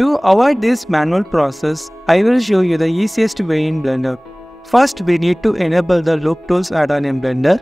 To avoid this manual process, I will show you the easiest way in Blender. First, we need to enable the Loop Tools add-on in Blender.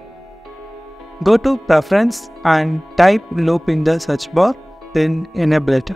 Go to Preference and type Loop in the search bar, then enable it.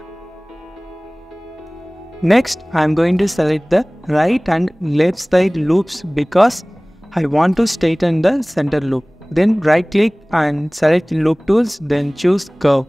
Next, I am going to select the right and left side loops because I want to straighten the center loop. Then right click and select loop tools then choose curve.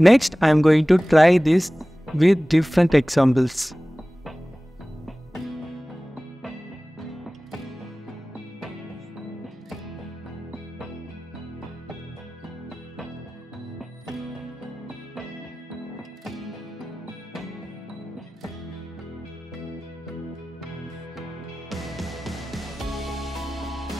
Next I am going to try this with different examples.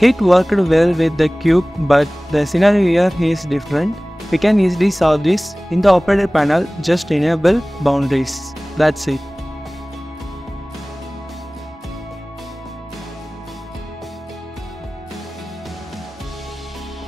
It worked well with the cube but the scenario here is different. We can easily solve this in the operator panel just enable boundaries. That's it.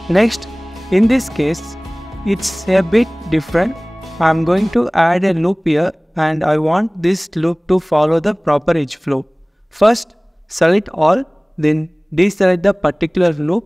Next, in this case, it's a bit different. I'm going to add a loop here and I want this loop to follow the proper edge flow. First, select all, then deselect the particular loop,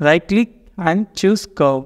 right click and choose curve.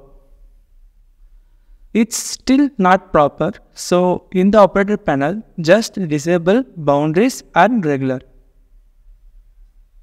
It's still not proper, so in the operator panel, just disable boundaries and regular.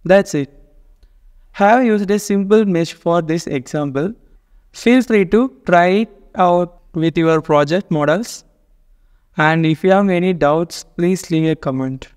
That's it. Have used a simple mesh for this example. Feel free to try it out with your project models. And if you have any doubts, please leave a comment.